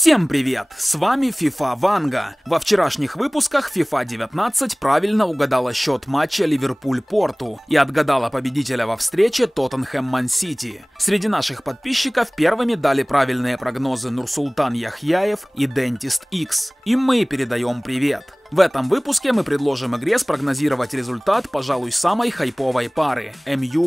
Всем привет! С вами FIFA Ванга. Во вчерашних выпусках FIFA 19 правильно угадала счет матча Ливерпуль-Порту и отгадала победителя во встрече Тоттенхэм-Ман-Сити. Среди наших подписчиков первыми дали правильные прогнозы Нурсултан Яхьяев и Дентист X. Им мы передаем привет. В этом выпуске мы предложим игре спрогнозировать результат, пожалуй, самой хайповой пары – МЮ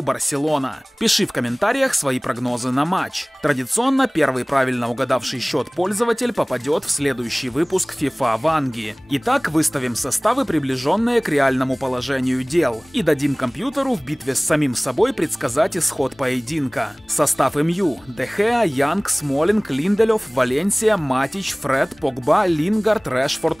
Барселона. Пиши в комментариях свои прогнозы на матч. Традиционно первый правильно угадавший счет пользователь попадет в следующий выпуск FIFA Ванги. Итак, выставим составы, приближенные к реальному положению дел, и дадим компьютеру в битве с самим собой предсказать исход поединка. Состав МЮ – Дехеа, Янг, Смолинг, Линделев, Валенсия, Матич, Фред, Погба, Лингард, Решфорд,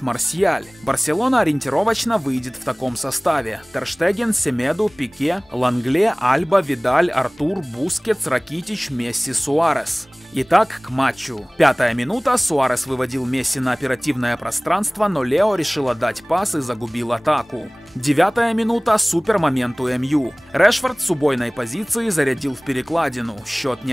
Марсиаль. Барселона ориентировочно выйдет в таком составе. Терштеген, Семеду, Пике, Лангле, Альба, Видаль, Артур, Бускетс, Ракитич, Месси, Суарес. Итак, к матчу. Пятая минута, Суарес выводил Месси на оперативное пространство, но Лео решил отдать пас и загубил атаку. Девятая минута, супер момент у МЮ. Решфорд с убойной позиции зарядил в перекладину, счет не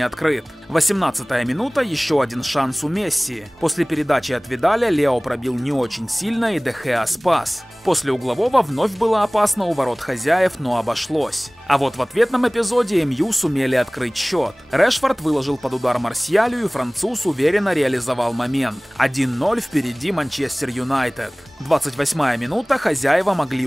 открыт. 18 минута, еще один шанс у Месси. После передачи от Видаля Лео пробил не очень сильно и Дехеа спас. После углового вновь было опасно у ворот хозяев, но обошлось. А вот в ответном эпизоде МЮ сумели открыть счет. Решфорд выложил под удар Марсиалю и француз уверенно реализовал момент. 1-0 впереди Манчестер Юнайтед. 28 минута, хозяева могли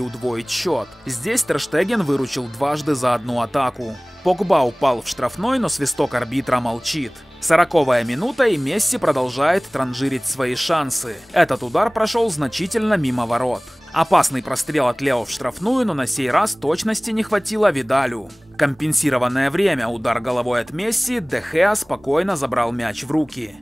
удвоить счет. Здесь Терштеген выручил дважды за одну атаку. Погба упал в штрафной, но свисток арбитра молчит. Сороковая минута и Месси продолжает транжирить свои шансы. Этот удар прошел значительно мимо ворот. Опасный прострел от Лео в штрафную, но на сей раз точности не хватило Видалю. Компенсированное время, удар головой от Месси, Дехеа спокойно забрал мяч в руки.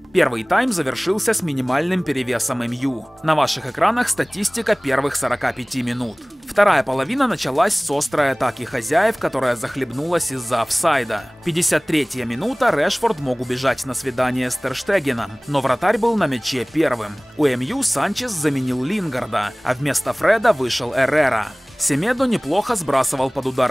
Первый тайм завершился с минимальным перевесом МЮ. На ваших экранах статистика первых 45 минут. Вторая половина началась с острой атаки хозяев, которая захлебнулась из-за офсайда. 53-я минута, Решфорд мог убежать на свидание с Терштегеном, но вратарь был на мяче первым. У МЮ Санчес заменил Лингарда, а вместо Фреда вышел Эррера. Семедо неплохо сбрасывал под удар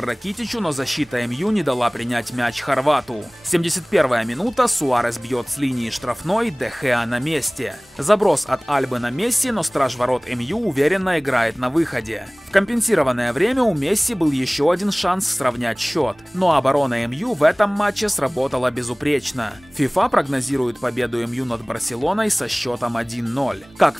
Ракитичу, но защита МЮ не дала принять мяч Хорвату. 71-я минута, Суарес бьет с линии штрафной, Дехеа на месте. Заброс от Альбы на Месси, но страж ворот МЮ уверенно играет на выходе. В компенсированное время у Месси был еще один шанс сравнять счет, но оборона МЮ в этом матче сработала безупречно. FIFA прогнозирует победу МЮ над Барселоной со счетом 1-0. Как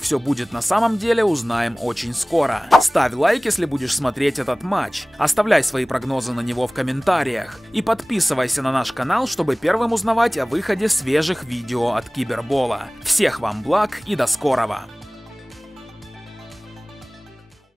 все будет на самом деле, узнаем очень скоро. Ставь лайк, если будешь смотреть этот матч, оставляй свои прогнозы на него в комментариях и подписывайся на наш канал, чтобы первым узнавать о выходе свежих видео от Кибербола. Всех вам благ и до скорого!